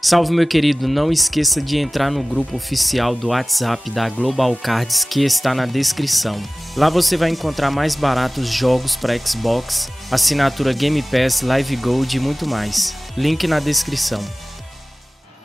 Salve meu querido, não esqueça de entrar no grupo oficial do WhatsApp da Global Cards que está na descrição. Lá você vai encontrar mais baratos jogos para Xbox, assinatura Game Pass, Live Gold e muito mais. Link na descrição.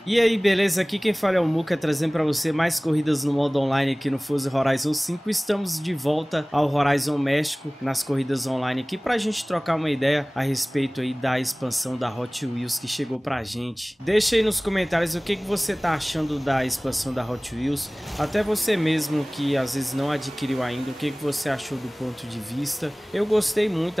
E aí, beleza? Aqui quem fala é o Muka, trazendo para você mais corridas no modo online aqui no Forza Horizon 5. Estamos de volta ao Horizon México nas corridas online aqui para a gente trocar uma ideia a respeito aí da expansão da Hot Wheels que chegou pra gente. Deixa aí nos comentários o que, que você tá achando da expansão da Hot Wheels, até você mesmo que às vezes não adquiriu ainda, o que, que você achou do ponto de vista. Eu gostei muito,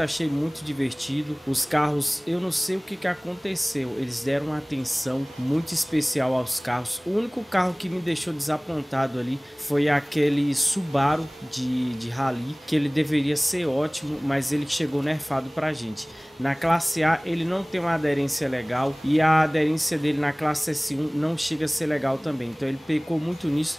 achei muito divertido. Os carros, eu não sei o que, que aconteceu, eles deram uma atenção muito especial especial aos carros. O único carro que me deixou desapontado ali foi aquele Subaru de, de Rally, que ele deveria ser ótimo, mas ele chegou nerfado pra gente. Na classe A ele não tem uma aderência legal e a aderência dele na classe S1 não chega a ser legal também. Então ele pecou muito nisso,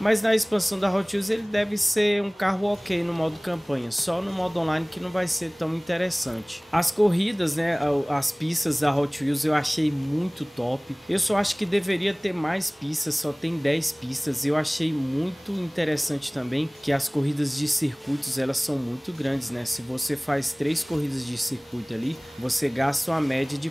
mas na expansão da Hot Wheels ele deve ser um carro ok no modo campanha, só no modo online que não vai ser tão interessante. As corridas, né, as pistas da Hot Wheels eu achei muito top. Eu só acho que deveria ter mais pistas, só tem 10 pistas. Eu achei muito interessante também que as corridas de circuitos elas são muito grandes, né? Se você faz três corridas de circuito ali, você gasta uma média de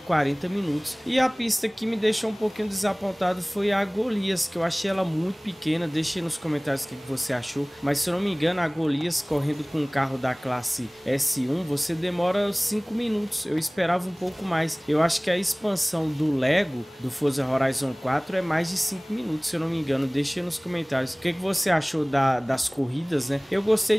40 minutos. E a pista que me deixou um pouquinho desapontado foi a Golias, que eu achei ela muito pequena. Deixe nos comentários o que você achou. Mas se eu não me engano, a Golias correndo com um carro da classe S1, você demora 5 minutos. Eu esperava um pouco mais. Eu acho que a expansão do Lego do Forza Horizon 4 é mais de 5 minutos, se eu não me engano. Deixe nos comentários o que você achou da, das corridas, né? Eu gostei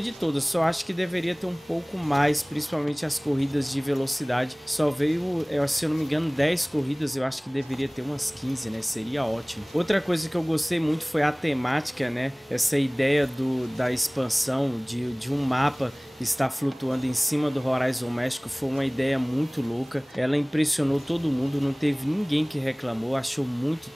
de todas, só acho que deveria ter um pouco mais, principalmente as corridas de velocidade só veio, se eu não me engano, 10 corridas, eu acho que deveria ter umas 15, né? Seria ótimo. Outra coisa que eu gostei muito foi a temática, né? Essa ideia do, da expansão de, de um mapa estar flutuando em cima do Horizon México foi uma ideia muito louca. Ela impressionou todo mundo, não teve ninguém que reclamou, achou muito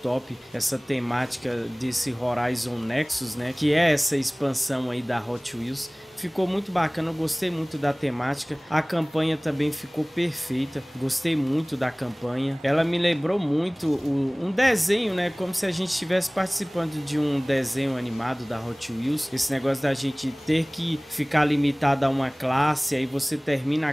top essa temática desse Horizon Nexus, né? Que é essa expansão aí da Hot Wheels ficou muito bacana, eu gostei muito da temática. A campanha também ficou perfeita, gostei muito da campanha. Ela me lembrou muito o, um desenho, né? Como se a gente estivesse participando de um desenho animado da Hot Wheels. Esse negócio da gente ter que ficar limitado a uma classe, aí você termina a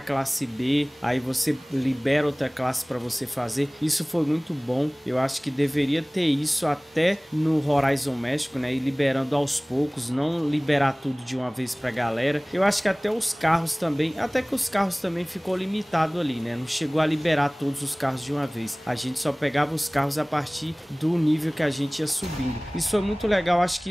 classe B, aí você libera outra classe para você fazer. Isso foi muito bom. Eu acho que deveria ter isso até no Horizon México, né? E liberando aos poucos, não liberar tudo de uma vez pra galera. Eu acho que até os carros também, até que os carros também ficou limitado ali, né? Não chegou a liberar todos os carros de uma vez. A gente só pegava os carros a partir do nível que a gente ia subindo. Isso foi muito legal, acho que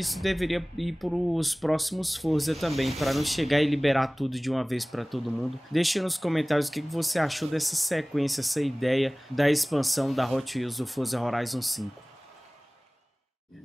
isso deveria ir para os próximos Forza também, para não chegar e liberar tudo de uma vez para todo mundo. Deixe nos comentários o que você achou dessa sequência, essa ideia da expansão da Hot Wheels do Forza Horizon 5.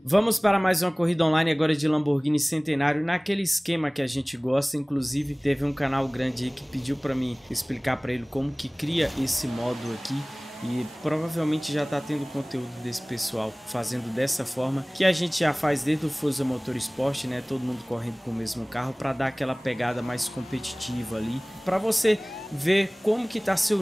Vamos para mais uma corrida online agora de Lamborghini Centenário, naquele esquema que a gente gosta, inclusive teve um canal grande aí que pediu para mim explicar para ele como que cria esse modo aqui e provavelmente já está tendo conteúdo desse pessoal fazendo dessa forma que a gente já faz desde o Forza Motorsport, né? Todo mundo correndo com o mesmo carro para dar aquela pegada mais competitiva ali, para você ver como que tá seu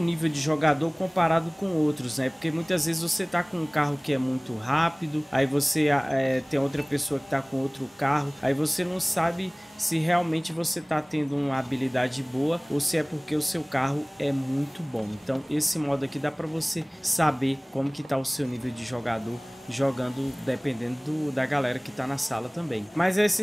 nível de jogador comparado com outros, né? Porque muitas vezes você tá com um carro que é muito rápido, aí você é, tem outra pessoa que tá com outro carro, aí você não sabe se realmente você está tendo uma habilidade boa ou se é porque o seu carro é muito bom. Então esse modo aqui dá para você saber como que está o seu nível de jogador jogando dependendo do, da galera que tá na sala também. Mas essa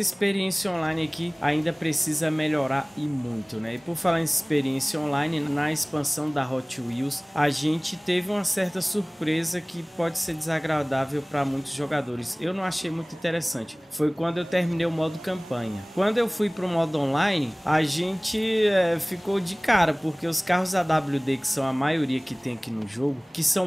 experiência online aqui ainda precisa melhorar e muito, né? E por falar em experiência online, na expansão da Hot Wheels, a gente teve uma certa surpresa que pode ser desagradável para muitos jogadores. Eu não achei muito interessante. Foi quando eu terminei o modo campanha. Quando eu fui pro modo online, a gente é, ficou de cara, porque os carros AWD, que são a maioria que tem aqui no jogo, que são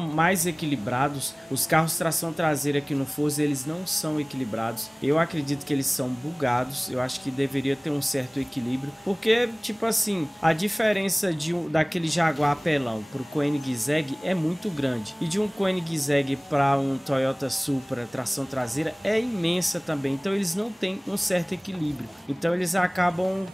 mais equilibrados, os carros tração traseira traseira aqui no Forza eles não são equilibrados. Eu acredito que eles são bugados. Eu acho que deveria ter um certo equilíbrio, porque tipo assim, a diferença de um, daquele Jaguar pelão pro Koenigsegg é muito grande. E de um Koenigsegg para um Toyota Supra tração traseira é imensa também. Então eles não têm um certo equilíbrio. Então eles acabam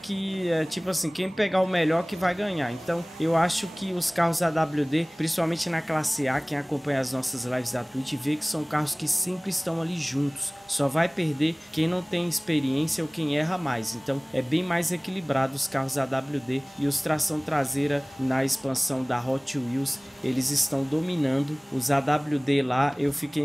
que é tipo assim, quem pegar o melhor que vai ganhar. Então eu acho que os carros AWD, principalmente na classe A, quem acompanha as nossas lives da Twitch vê que são carros que sempre estão ali juntos. Só vai perder quem não tem experiência ou quem erra mais. Então é bem mais equilibrado os carros AWD e os tração traseira na expansão da Hot Wheels, eles estão dominando. Os AWD lá, eu fiquei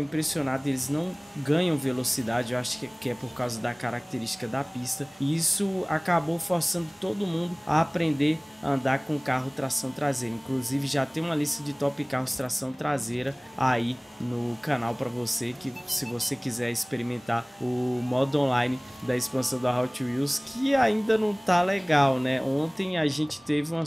impressionado, eles não ganham velocidade, eu acho que é por causa da característica da pista. E isso acabou forçando todo mundo a aprender a andar com carro tração traseira. Inclusive já tem uma lista de top carros tração traseira aí no canal para você que se você quiser experimentar o modo online da expansão da Hot Wheels que ainda não tá legal, né? Ontem a gente teve uma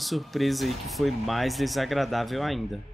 surpresa aí que foi mais desagradável ainda.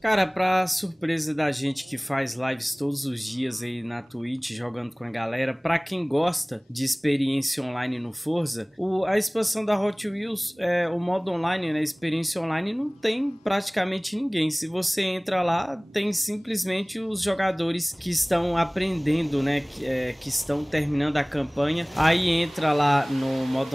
Cara, pra surpresa da gente que faz lives todos os dias aí na Twitch, jogando com a galera, pra quem gosta de experiência online no Forza, o, a expansão da Hot Wheels, é, o modo online, né, experiência online, não tem praticamente ninguém. Se você entra lá, tem simplesmente os jogadores que estão aprendendo, né, que, é, que estão terminando a campanha. Aí entra lá no modo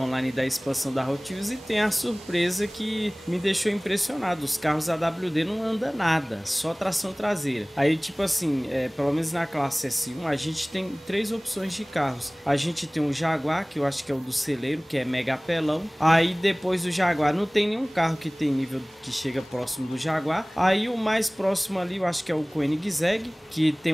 online da expansão da Hot Wheels e tem a surpresa que me deixou impressionado. Os carros AWD não andam nada nada, só tração traseira. Aí, tipo assim, é, pelo menos na classe S1, a gente tem três opções de carros. A gente tem o Jaguar, que eu acho que é o do celeiro, que é mega pelão. Aí depois do Jaguar, não tem nenhum carro que tem nível que chega próximo do Jaguar. Aí o mais próximo ali, eu acho que é o Koenigsegg, que tem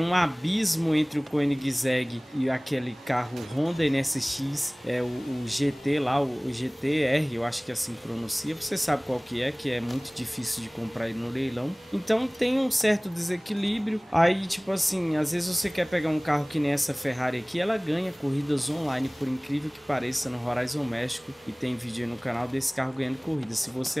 um abismo entre o Koenigsegg e aquele carro Honda NSX, é o, o GT lá, o, o, GTR, eu acho que é assim pronuncia. Você sabe qual que é, que é muito difícil de comprar no leilão. Então tem um certo desequilíbrio. Aí, tipo assim, às vezes você quer pegar um carro que nem essa Ferrari aqui, ela ganha corridas online, por incrível que pareça, no Horizon México. E tem vídeo aí no canal desse carro ganhando corridas. Se você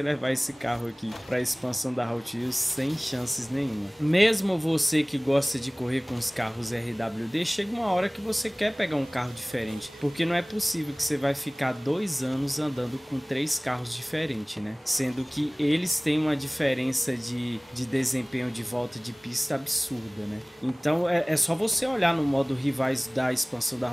levar esse carro aqui para a expansão da Hot Wheels, sem chances nenhuma. Mesmo você que gosta de correr com os carros RWD, chega uma hora que você quer pegar um carro diferente. Porque não é possível que você vai ficar dois anos andando com três carros diferentes, né? Sendo que eles têm uma diferença de, de desempenho de volta de pista absurda, né? Então é, é só você olhar no modo rivais da expansão da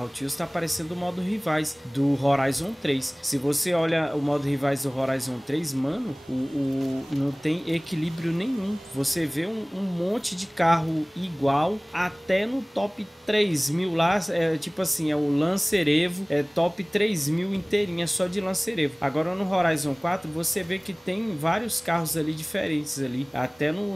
Hot Wheels, tá aparecendo o modo rivais do Horizon 3. Se você olha o modo rivais do Horizon 3, mano, o, o não tem equilíbrio nenhum. Você vê um, um monte de carro igual até no top 3000 lá, é tipo assim, é o Lancer Evo, é top 3000 inteirinha só de Lancer Evo. Agora no Horizon 4 você vê que tem vários carros ali diferentes ali, até no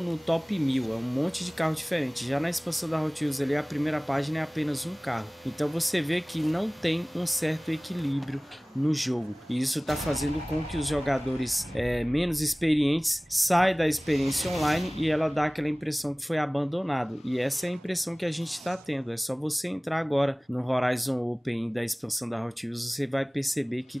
no, top 1000, é um monte de carro diferente. Já na expansão da Hot Wheels ali, a primeira página é apenas um carro. Então você vê que não tem um certo equilíbrio no jogo. E isso está fazendo com que os jogadores é, menos experientes saiam da experiência online e ela dá aquela impressão que foi abandonado. E essa é a impressão que a gente está tendo. É só você entrar agora no Horizon Open da expansão da Hot Wheels, você vai perceber que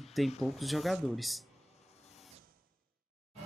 tem poucos jogadores.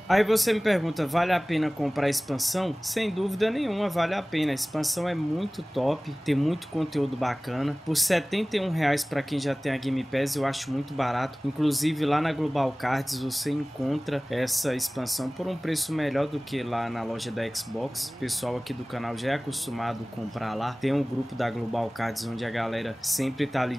Aí você me pergunta, vale a pena comprar a expansão? Sem dúvida nenhuma, vale a pena. A expansão é muito top, tem muito conteúdo bacana. Por 71 reais para quem já tem a Game Pass, eu acho muito barato. Inclusive lá na Global Cards você encontra essa expansão por um preço melhor do que lá na loja da Xbox. O pessoal aqui do canal já é acostumado a comprar lá. Tem um grupo da Global Cards onde a galera sempre tá ali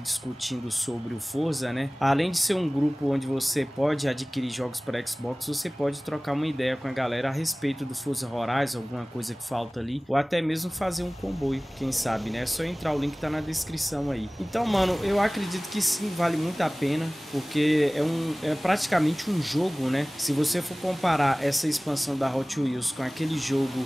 discutindo sobre o Forza, né? Além de ser um grupo onde você pode adquirir jogos para Xbox, você pode trocar uma ideia com a galera a respeito do Forza Horizon, alguma coisa que falta ali, ou até mesmo fazer um comboio, quem sabe, né? É só entrar, o link tá na descrição aí. Então, mano, eu acredito que sim, vale muito a pena, porque é, um, é praticamente um jogo, né? Se você for comparar essa expansão da Hot Wheels com aquele jogo,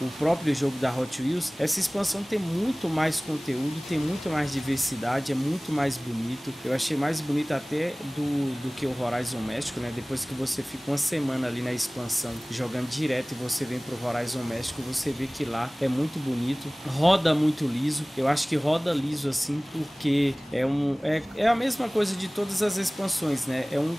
o próprio jogo da Hot Wheels, essa expansão tem muito mais conteúdo, tem muito mais diversidade, é muito mais bonito. Eu achei mais bonito até do, do que o Horizon México, né? Depois que você fica uma semana ali na expansão expansão jogando direto e você vem pro Horizon México, você vê que lá é muito bonito, roda muito liso. Eu acho que roda liso assim porque é um é, é a mesma coisa de todas as expansões, né? É um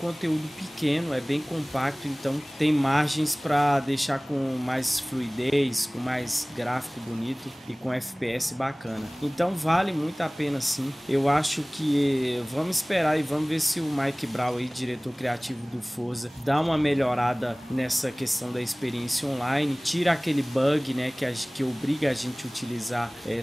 conteúdo pequeno, é bem compacto, então tem margens para deixar com mais fluidez, com mais gráfico bonito e com FPS bacana. Então vale muito a pena sim. Eu acho que vamos esperar e vamos ver se o Mike Brown aí, diretor criativo do Forza, dá uma melhorada nessa questão da experiência online, tira aquele bug, né, que, a, que obriga a gente a utilizar é,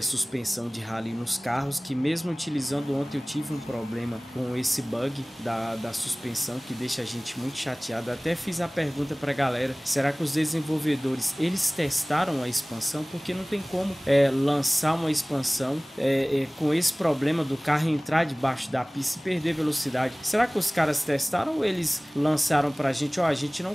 suspensão de rally nos carros, que mesmo utilizando ontem eu tive um problema com esse bug da, da suspensão que deixa a gente muito chateado. Até fiz a pergunta para a galera, será que os desenvolvedores eles testaram a expansão? Porque não tem como é, lançar uma expansão é, é, com esse problema do carro entrar debaixo da pista e perder velocidade. Será que os caras testaram ou eles lançaram pra gente, ó, oh, a gente não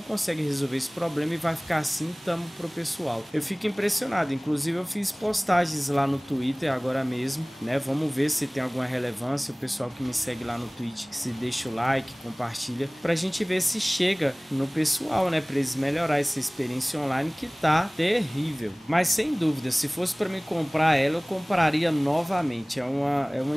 consegue resolver esse problema e vai ficar assim, tamo pro pessoal. Eu fico impressionado, inclusive eu fiz postagens lá no Twitter agora mesmo, né? Vamos ver se tem alguma relevância, o pessoal que me segue lá no Twitch, se deixa o like, compartilha, pra gente ver se chega no pessoal, né, pra eles melhorar essa experiência online que tá terrível. Mas sem dúvida, se fosse para mim comprar ela, eu compraria novamente. É uma, é uma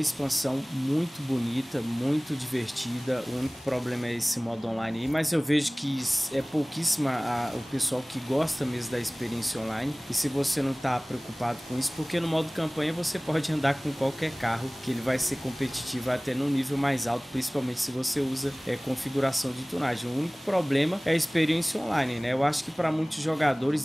expansão muito bonita, muito divertida. O único problema é esse modo online aí, mas eu vejo que é pouquíssima a, o pessoal que gosta mesmo da experiência online. E se você não está preocupado com isso, porque no modo campanha você pode andar com qualquer carro, que ele vai ser competitivo até no nível mais alto, principalmente se você usa é, configuração de tunagem. O único problema é a experiência online, né? Eu acho que para muitos jogadores,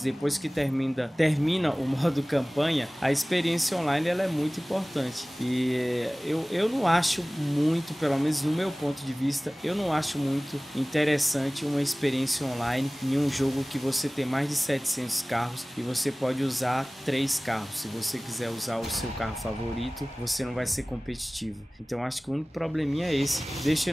depois que termina, termina o modo campanha, a experiência online ela é muito importante. E eu, eu não acho muito, pelo menos no meu ponto de vista, eu não acho muito interessante uma experiência online em um jogo que você tem mais de 700 carros e você pode usar três carros. Se você quiser usar o seu carro favorito, você não vai ser competitivo. Então acho que o único probleminha é esse. Deixe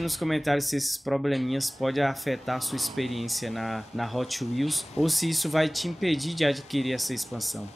nos comentários se esses probleminhas podem afetar sua experiência na, na Hot Wheels ou se isso vai te impedir de adquirir essa expansão.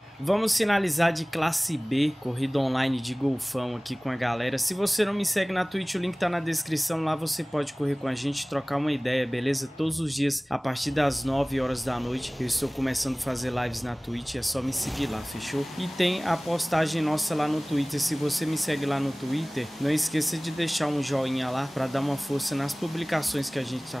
Vamos finalizar de classe B, corrida online de golfão aqui com a galera. Se você não me segue na Twitch, o link tá na descrição. Lá você pode correr com a gente, trocar uma ideia, beleza? Todos os dias, a partir das 9 horas da noite, eu estou começando a fazer lives na Twitch. É só me seguir lá, fechou? E tem a postagem nossa lá no Twitter. Se você me segue lá no Twitter, não esqueça de deixar um joinha lá para dar uma força nas publicações que a gente tá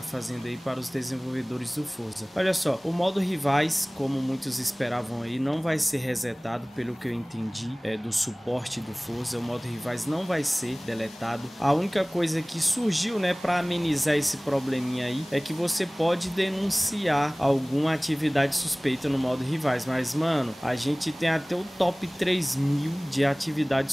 fazendo aí para os desenvolvedores do Forza. Olha só, o modo rivais, como muitos esperavam aí, não vai ser resetado, pelo que eu entendi é, do suporte do Forza. O modo rivais não vai ser deletado. A única coisa que surgiu, né, para amenizar esse probleminha aí, é que você pode denunciar alguma atividade suspeita no modo rivais. Mas, mano, a gente tem até o top 3000 de atividade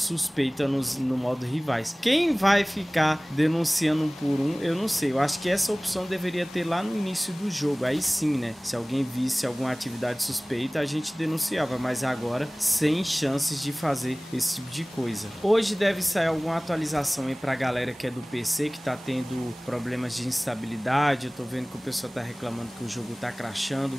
suspeita nos, no modo rivais. Quem vai ficar denunciando um por um, eu não sei. Eu acho que essa opção deveria ter lá no início do jogo. Aí sim, né? Se alguém visse alguma atividade suspeita, a gente denunciava. Mas agora sem chances de fazer esse tipo de coisa. Hoje deve sair alguma atualização aí pra galera que é do PC, que tá tendo problemas de instabilidade. Eu tô vendo que o pessoal tá reclamando que o jogo tá crashando.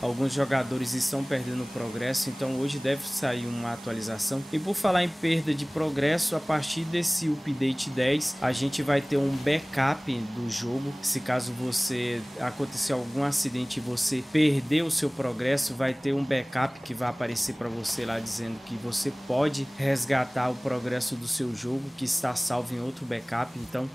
Alguns jogadores estão perdendo progresso, então hoje deve sair uma atualização. E por falar em perda de progresso, a partir desse update 10, a gente vai ter um backup do jogo. Se caso você acontecer algum acidente e você perder o seu progresso, vai ter um backup que vai aparecer para você você lá dizendo que você pode resgatar o progresso do seu jogo que está salvo em outro backup, então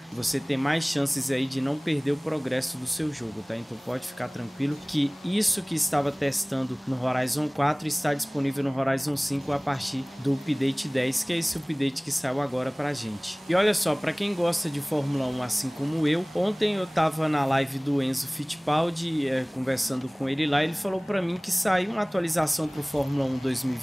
você tem mais chances aí de não perder o progresso do seu jogo, tá? Então pode ficar tranquilo que isso que estava testando no Horizon 4 está disponível no Horizon 5 a partir do update 10, que é esse update que saiu agora pra gente. E olha só, para quem gosta de Fórmula 1 assim como eu, ontem eu tava na live do Enzo Fittipaldi, é, conversando com ele lá, ele falou para mim que saiu uma atualização pro Fórmula 1 2020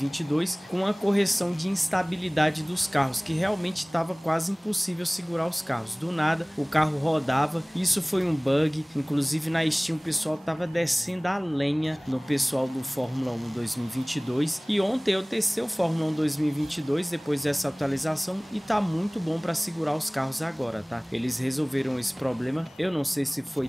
2022 com a correção de instabilidade dos carros, que realmente estava quase impossível segurar os carros. Do nada, o carro rodava, isso foi um bug, inclusive na Steam o pessoal estava descendo a lenha no pessoal do Fórmula 1 2022. E ontem eu testei o Fórmula 1 2022 depois dessa atualização e tá muito bom para segurar os carros agora, tá? Eles resolveram esse problema. Eu não sei se foi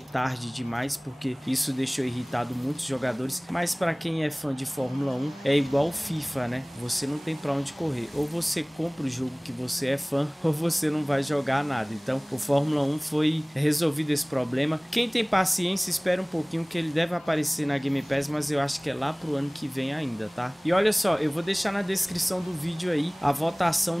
tarde demais porque isso deixou irritado muitos jogadores, mas para quem é fã de Fórmula 1 é igual FIFA FIFA, né? Você não tem para onde correr. Ou você compra o jogo que você é fã, ou você não vai jogar nada. Então, o Fórmula 1 foi resolvido esse problema. Quem tem paciência, espera um pouquinho que ele deve aparecer na Game Pass, mas eu acho que é lá pro ano que vem ainda, tá? E olha só, eu vou deixar na descrição do vídeo aí a votação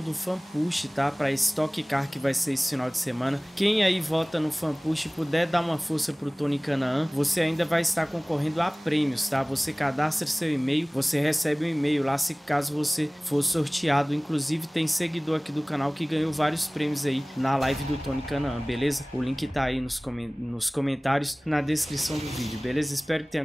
do Fan Push, tá? Para Stock Car que vai ser esse final de semana. Quem aí vota no Fan Push puder dar uma força pro Tony Canaan, você ainda vai estar concorrendo a prêmios, tá? Você cadastra seu e-mail, você recebe um e-mail lá se caso você for sorteado. Inclusive tem seguidor aqui do canal que ganhou vários prêmios aí na live do Tony Canaan, beleza? O link tá aí nos, com nos comentários, na descrição do vídeo, beleza? Espero que tenha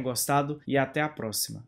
gostado e até a próxima.